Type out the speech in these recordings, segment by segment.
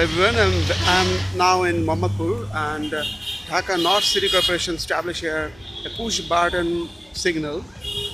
everyone, I'm, I'm now in Mohammadpur and uh, Dhaka North City Corporation established here a push button signal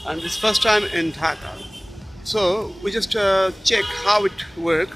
and it's first time in Dhaka. So we just uh, check how it work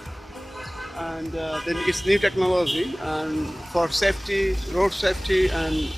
and uh, then it's new technology and for safety, road safety and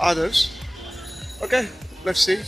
others. Okay, let's see.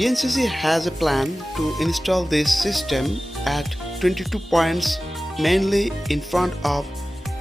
DNCC has a plan to install this system at 22 points mainly in front of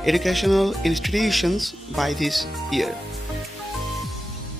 educational institutions by this year.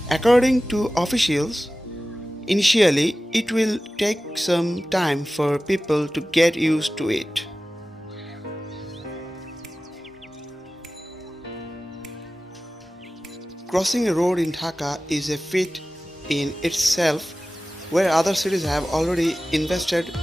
According to officials, initially it will take some time for people to get used to it. Crossing a road in Dhaka is a feat in itself where other cities have already invested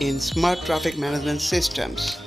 in smart traffic management systems.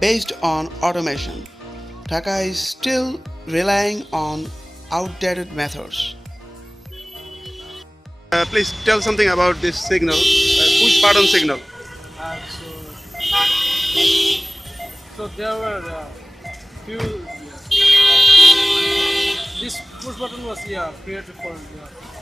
Based on automation, Dhaka is still relying on outdated methods. Uh, please tell something about this signal, uh, push button signal. Uh, so, so there were uh, few. Yeah. This push button was yeah created for yeah.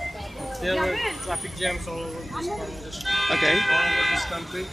There were traffic jams all over this country. Okay. All over this country.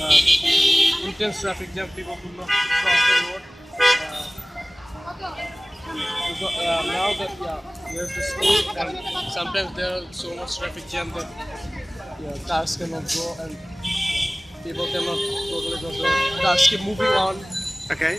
Uh, intense traffic jam. People could not cross the road. Uh, uh, now that yeah, there's the school and sometimes there are so much traffic jam that yeah, cars cannot go and people cannot totally go. So cars keep moving on. Okay.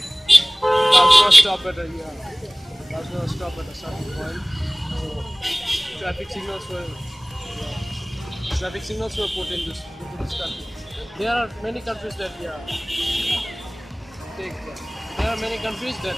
Cars gonna stop at a yeah. Cars gonna stop at a certain point. So traffic signals were yeah, traffic signals were put in this into this country. There are many countries that yeah take there are many countries that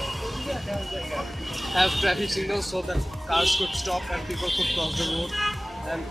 have traffic signals so that cars could stop and people could cross the road and,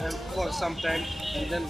and for some time and then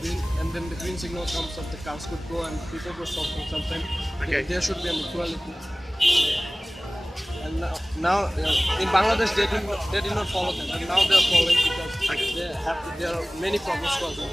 green and then the green signal comes up the cars could go and people could stop for some time Okay. there, there should be an equality and now, now uh, in Bangladesh they did not they did not follow them. and now they are following because Okay. they have there are many problems causing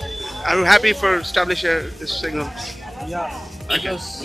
Are you happy for establishing this signal? Yeah, Okay. because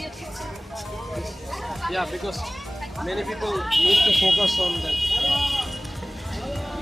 yeah, because many people need to focus on that.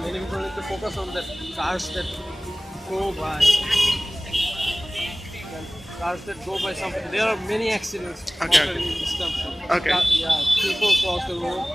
Many people need to focus on that cars that go by. Cars that go by something. There are many accidents Okay, okay. in this country. Okay. Yeah, people cross the road.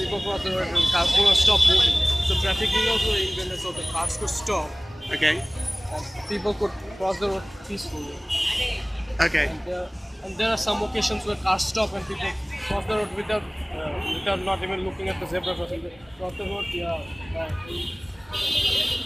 People cross the road and cars will not stop moving. So traffic signals were invented so the cars could stop Okay. and people could cross the road peacefully. Okay. And there, and there are some occasions where cars stop and people cross the road without, uh, without not even looking at the zebra crossing. They cross the road, yeah, by,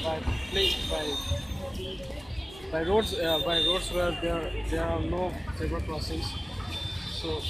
by, place, by, by roads, uh, by roads where there there are no zebra crossings. So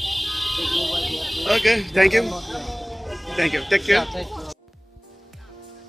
they go by there. Okay, thank you. Are not, yeah. Thank you. Take Yeah, care. thank you.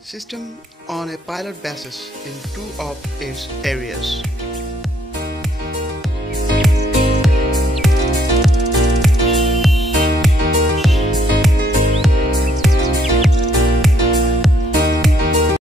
System on a pilot basis in two of its areas.